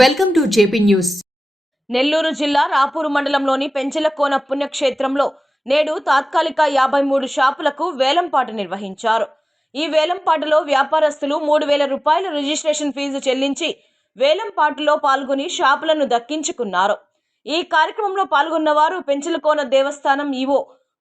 Welcome to JP news. Nellore జిల్లా రాపూరు మండలంలోని పెంచలకోన పుణ్యక్షేత్రంలో నేడు తాత్కాలిక యాభై మూడు షాపులకు వేలంపాట నిర్వహించారు. ఈ వేలంపాటలో వ్యాపారస్తులు మూడు వేల రూపాయల రిజిస్ట్రేషన్ ఫీజు చెల్లించి వేలంపాటలో పాల్గొని షాపులను దక్కించుకున్నారు. ఈ కార్యక్రమంలో పాల్గొన్న వారు పెంచలకోన దేవస్థానం ఈవో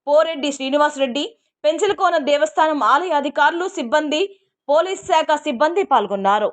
పోరెడ్డి శ్రీనివాసరెడ్డి పెంచలకోన దేవస్థానం ఆలయ అధికారులు సిబ్బంది పోలీస్ శాఖ సిబ్బంది పాల్గొన్నారు.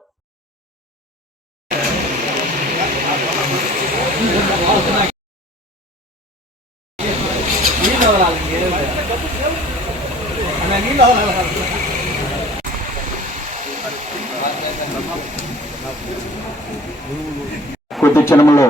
కొద్ది క్షణంలో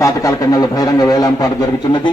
తాతకాలికంగా బహిరంగ వేలాంపాట జరుగుతున్నది.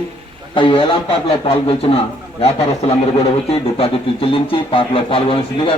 ఈ వేలాంపాటలో పాల్గొల్చిన వ్యాపారస్తులందరూ కూడా వచ్చి డిపాజిట్లు చెల్లించి పాటలో పాల్గొనసిందిగా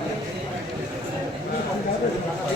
Thank you.